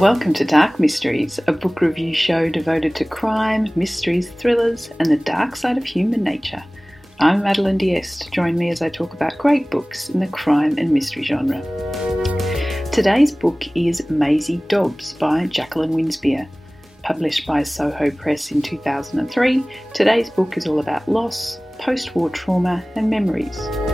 Welcome to Dark Mysteries, a book review show devoted to crime, mysteries, thrillers, and the dark side of human nature. I'm Madeleine D'Este. Join me as I talk about great books in the crime and mystery genre. Today's book is Maisie Dobbs by Jacqueline Winspear. Published by Soho Press in 2003, today's book is all about loss, post war trauma, and memories.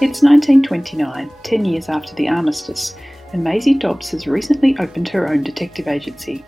It's 1929, 10 years after the armistice, and Maisie Dobbs has recently opened her own detective agency.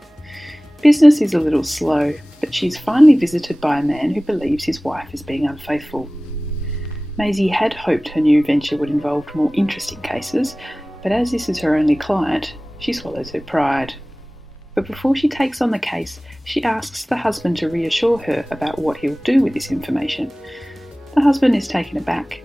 Business is a little slow, but she's finally visited by a man who believes his wife is being unfaithful. Maisie had hoped her new venture would involve more interesting cases, but as this is her only client, she swallows her pride. But before she takes on the case, she asks the husband to reassure her about what he'll do with this information. The husband is taken aback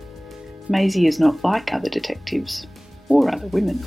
Maisie is not like other detectives or other women.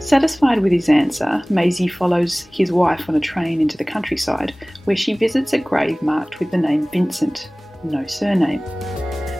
Satisfied with his answer, Maisie follows his wife on a train into the countryside, where she visits a grave marked with the name Vincent, no surname.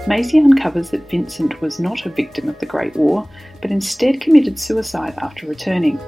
Maisie uncovers that Vincent was not a victim of the Great War, but instead committed suicide after returning.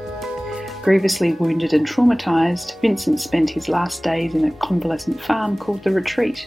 Grievously wounded and traumatised, Vincent spent his last days in a convalescent farm called The Retreat,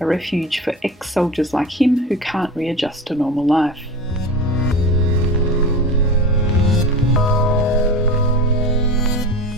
a refuge for ex soldiers like him who can't readjust to normal life.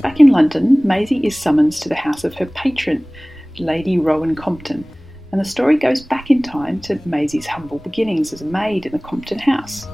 Back in London, Maisie is summoned to the house of her patron, Lady Rowan Compton, and the story goes back in time to Maisie's humble beginnings as a maid in the Compton house.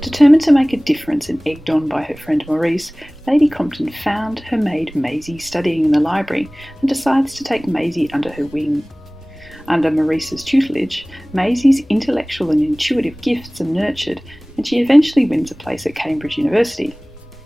Determined to make a difference and egged on by her friend Maurice, Lady Compton found her maid Maisie studying in the library and decides to take Maisie under her wing. Under Maurice's tutelage, Maisie's intellectual and intuitive gifts are nurtured, and she eventually wins a place at Cambridge University,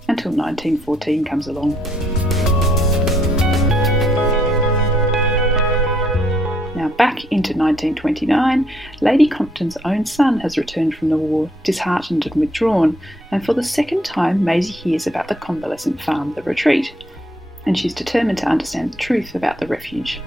until 1914 comes along. Back into 1929, Lady Compton's own son has returned from the war, disheartened and withdrawn, and for the second time, Maisie hears about the convalescent farm, the retreat, and she's determined to understand the truth about the refuge.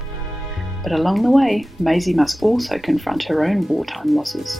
But along the way, Maisie must also confront her own wartime losses.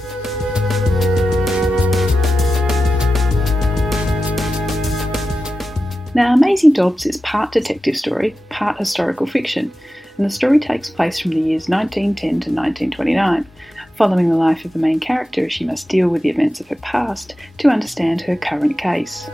Now, Maisie Dobbs is part detective story, part historical fiction, and the story takes place from the years 1910 to 1929, following the life of the main character she must deal with the events of her past to understand her current case.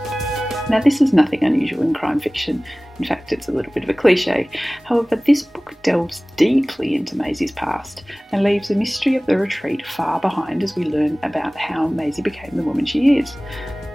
Now, this is nothing unusual in crime fiction. In fact, it's a little bit of a cliche. However, this book delves deeply into Maisie's past and leaves the mystery of the retreat far behind as we learn about how Maisie became the woman she is.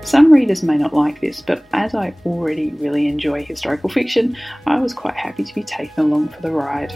Some readers may not like this, but as I already really enjoy historical fiction, I was quite happy to be taken along for the ride.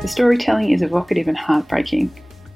The storytelling is evocative and heartbreaking.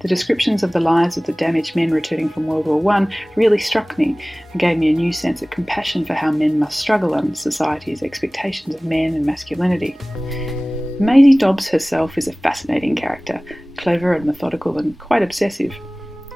The descriptions of the lives of the damaged men returning from World War I really struck me and gave me a new sense of compassion for how men must struggle under society's expectations of men and masculinity. Maisie Dobbs herself is a fascinating character, clever and methodical and quite obsessive.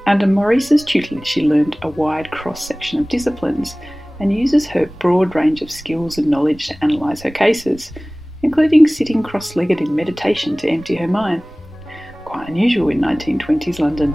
Under Maurice's tutelage, she learned a wide cross section of disciplines and uses her broad range of skills and knowledge to analyse her cases, including sitting cross legged in meditation to empty her mind. Quite unusual in 1920s London.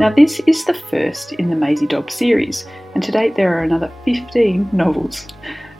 Now, this is the first in the Maisie Dobbs series, and to date there are another 15 novels,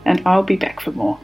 and I'll be back for more.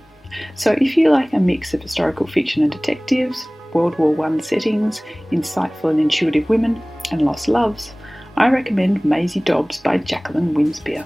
So, if you like a mix of historical fiction and detectives, World War I settings, insightful and intuitive women, and lost loves, I recommend Maisie Dobbs by Jacqueline Winspear.